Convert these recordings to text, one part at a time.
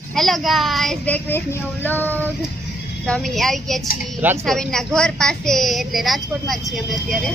Hello guys back with new vlog તો અમે આવી ગયા છીએ. નિશાબેનના ઘર પાસે એટલે રાજકોટમાં જ છીએ અમે અત્યારે.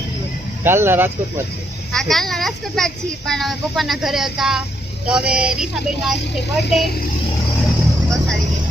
કાલના રાજકોટમાં જ છીએ. હા કાલના રાજકોટમાં જ છીએ પણ અમે પપ્પાના ઘરે હતા. તો હવે નિશાબેનનો આજે છે બર્થડે બસ આવી ગઈ.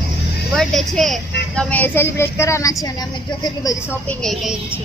બર્થડે છે. તો અમે સેલિબ્રેટ કરવાના છે અને અમે જો કેટલી બધી શોપિંગ એ ગઈ છે.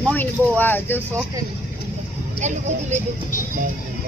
મમ્મીને બહુ આ જો શોખ એટલું બધું લીધું.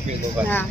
મોકલી દો હા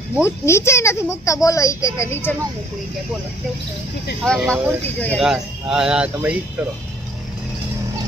નીચે નથી મૂકતા બોલો ઈ કે કે નીચે ન મૂકવી કે બોલો. હવે માં પૂરતી જોઈએ હા હા હા તમે ઈ જ કરો.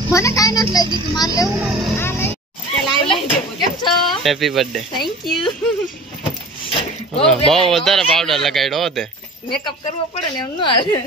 મને કાંઈ નથી લઈ દીધું મારે લેવું નથી. કેમ છો? હેપી બર્થડે થેન્ક યુ બહુ વધારે પાવડર લગાડ્યો તે. મેકઅપ કરવો પડે ને એમ ન હાલે.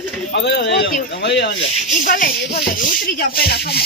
ઈ ભલે ઈ ભલે. ઉતરી જાવ પહેલા ખમો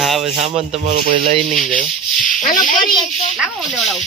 હા સામાન તમારો કોઈ લઈ નહીં ગયો. હાલો ફરી. લાવો લેવડાવું.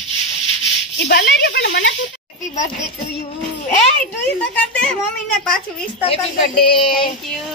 ઈ ભલે પેલા મને શું હેપી બર્થડે ટુ યુ એ ટુ યુ તો કર દે. મમ્મી ને પાછું વિશ તો કર દે. થેન્ક યુ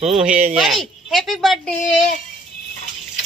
હું હે અહીંયા? હેપી બર્થડે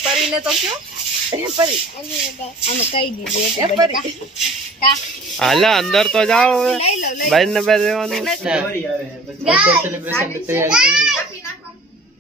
પરીને તો કયો? પરી અમે કહી દીધું એટલે પરી કા? હાલો અંદર તો જાઓ હવે. લઈ લો લઈ બહાર ને બહાર રહેવાનું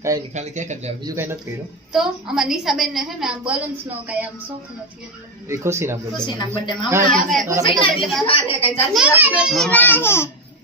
કઈ ખાલી કેક જ લેવા બીજું કાઈ નથી કર્યું. તો અમાર નિશાબેન ને હે ને આ બલન્સ નો કાઈ આમ શોખ નથી એટલે એ ખુશી ના માં. અમે ખુશીના birthday માં જાતી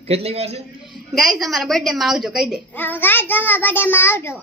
કેટલી વાર છે? ગાઈસ અમારા બર્થડે માં આવજો કહી દે.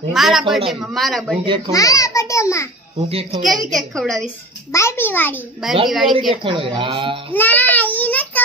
હું મારા બર્થડે માં મારા હું બર્થડે માં. હું કેક ખવડાવું કેવી કેક ખવડાવીશ? બાર્બી વાળી. બાર્બી વાળી કેક ખવડાવી હા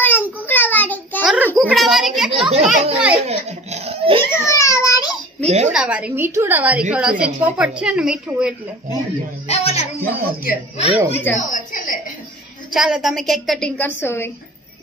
અરે કુકડા વાળી કેક અરે કુકડા વાળી કોઈ મીઠુડા વાળી મીઠુડા વાળી ખવડાવશે પોપટ છે ને મીઠું એટલે. ચાલો તમે કેક કટિંગ કરશો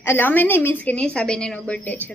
એટલે અમે નહીં મીન્સ કે નિશાબેન એનો બર્થડે છે.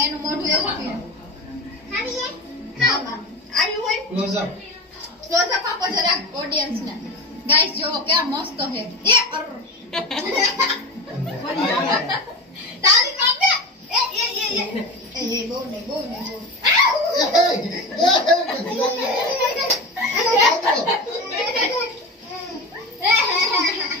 અને એનું મોઢું એવું થયું હા આવી હોય ક્લોઝ અપ ક્લોઝ અપ આપો જરાક ઓડિયન્સ ને ગાઈસ જો કે મસ્ત હે એ અર. તાળી પાડ દે એ એ એ એ એ બોલ ને બોલ ને બહુ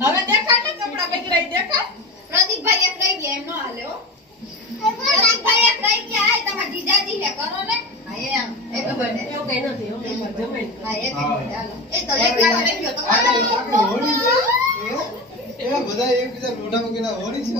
હવે દેખાડ ને કપડા પહેરાઈ દેખાડ પ્રદીપભાઈ એક રહી ગયા એમ નો હાલે હો પ્રદીપભાઈ એક રહી ગયા હાય તમારા જીજાજી હે કરો ને હા એમ એ ખબર ને હા એ ખબર હાલો એ તો એકલા વાર રહી ગયો તો બધા એકબીજા મોઢા મૂકીને હોળી છે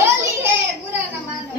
હોલી હે બુરા ના માનો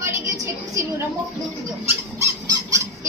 મળી ગયું છે ખુશીનું રમૂક દૂધ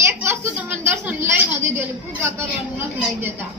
એક વસ્તુ તો મને દર્શન લઈ ન દીધું પૂજા કરવાનું નથી લઈ દેતા.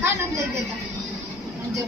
કા નથી લઈ દેતા. જો.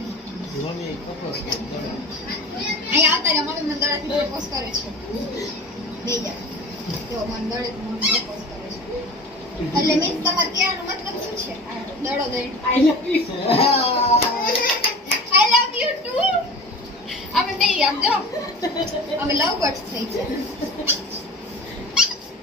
મમ્મી કપડો છે. અહીંયા આવતા રહ્યા મમ્મી મને દડેથી પ્રપોઝ કરે છે. બે જા જો મને દડેથી મને પ્રપોઝ કરે છે. એટલે મીન્સ તમારે કહેવાનો મતલબ શું છે? આ દઈ. આઈ લવ યુ ટુ અમે બે આમ જો. અમે લવ બર્ડ્સ થઈ છે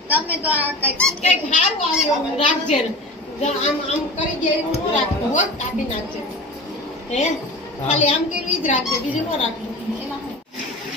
તમે તો આ કંઈક રાખજે. આમ આમ કરી દે એવું રાખતો હોત કાપી નાખજે. હે? ખાલી આમ કર્યું ઈ જ રાખજે બીજું ન રાખજો એમાં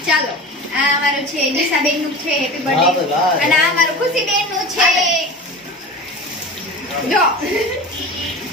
ચાલો આ અમારું છે નિશાબેનનું છે હેપી બર્થડે અને આ અમારું ખુશીબેનનું છે. જો.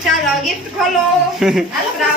ચાલો ગિફ્ટ ખોલો. હાલો રાવ.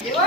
જો. જો,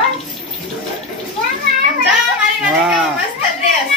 મારી માટે કેવો મસ્ત dress.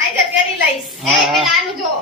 આજે પહેરી લઈશ. એ, પેલા આનું જો.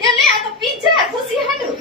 એ લે, આ તો pizza, ખુશી હાલું.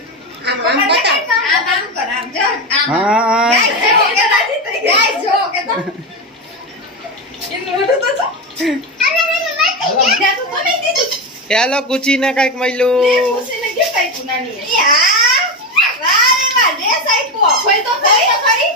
આમ કરતા આમ આમ કર, આમ જો. હા Guys, જો, કે દાદી થઈ ગઈ. જો, કે તો. એનું તો તો કુચી ને કંઈક. એ. ખોલ તો ખરી તો ખરી.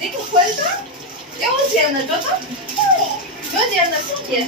દીકુ, ખોલ તો. કેવું છે અંદર, જો તો. જોજે અંદર શું છે.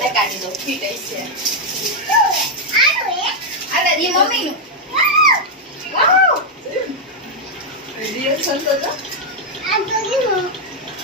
લે, કાઢી દો. આલે, ઈ મમ્મીનું. વાહ. Real સંતો જો. આમ જો.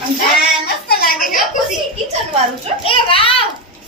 હા, મસ્ત લાગે છે. ખુશી, kitchen વાળું છો. એ વાહ,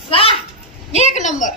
વાહ. એક નંબર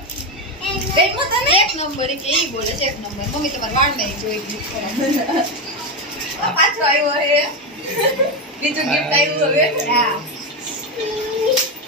ગમ્યું તને? એક નંબર કે ઈ બોલે છે એક નંબર મમ્મી તમારા વાળમાં ઈ જોઈ ગયું આ પાછો આવ્યો હે બીજું ગિફ્ટ આવ્યું હવે હા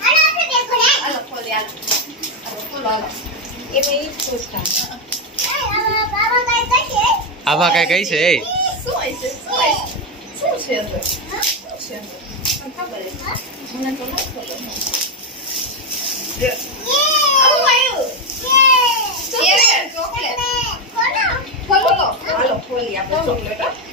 હાલો ખોલી હાલો ખોલો હાલો એ મેં જ ખુશ આમાં કઈ કઈ છે એ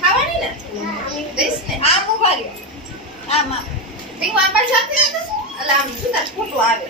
ખાવાની ને દઈશ ને આમ ઊભા રહ્યો આમાં ટીંગુ આમ આપી દે તો શું? એટલે આમ જુદા જ ખોટું આવે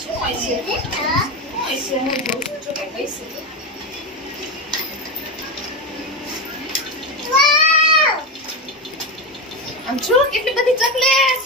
શું હોય છે શું હોય છે હું જોઉં છું જો કંઈ કઈ છે આમ જો કેટલી બધી ચોકલેટ.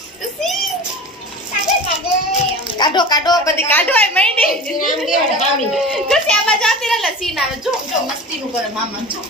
કાઢો કાઢો. બધી કાઢો આ માંડી. નામ કેવું ભામી કસી આમાં જાતી રહે સીન આવે જો જો મસ્તી નું કરે મામા જો.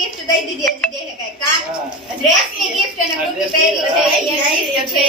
ગિફ્ટ દઈ દીધી. હજી દે હે. કાંઈ. કાં dress ની gift અને કુર્તી પહેરી છે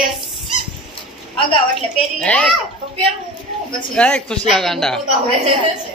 અગાઉ એટલે પહેરી લે. હે? તો પહેરવું પછી? એ ખુશલા ગાંડા. હું તો હવે છે.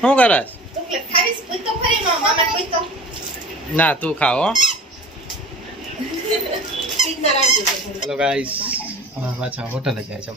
શું કરસ ખાવીશ? પૂછતો ખરી મારા મામાને પૂછ તો. ના તું ખાઓ. હેલો ગાઈસ પાછા હોટલે જાય છે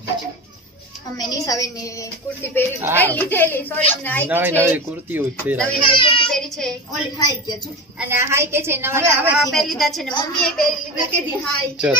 અમે નિશાબેનની કુર્તી પહેરી હા. લીધેલી. સોરી અમને નવી નવી કુર્તીઓ જ નવી નવી કુર્તી પહેરી છે. ઓલી હાઈ કે છે? અને હાઈ કે છે નવા નવા પહેરી લીધા છે ને મમ્મીએ પહેરી લીધા કે દી હાઈ ચલો.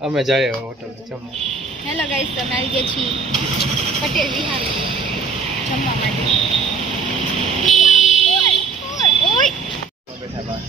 અમે જઈએ હોટલે જમવા. હેલો ગાઈસ તમે આવી ગયા છીએ. પટેલ વિહાર. જમવા માટે. બેઠા બહાર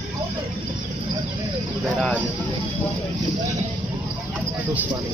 બધા રાહ જોઈ દુશ્મની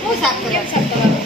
હું સાફ કરું સાફ કરવાનું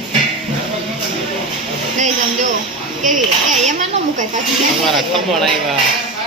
લઈ જામ જો કેવી એમાં ન મુકાય પાછું અમારા ખમણ આવ્યા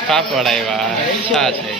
પાપડ આવ્યા છે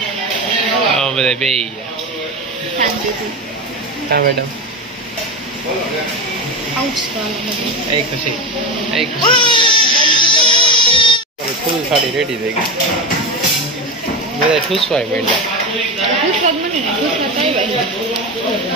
બધા બે ગયા કા મેડમ એક ખુશી એક ફૂલ સાડી રેડી થઈ ગઈ. બધા ઠૂસવાય માંડ્યા.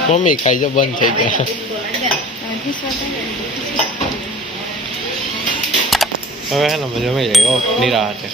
મમ્મી ખાઈ જો, બંધ થઈ ગયા. હવે હે ને જમી લઈ ઓ નિરાહતે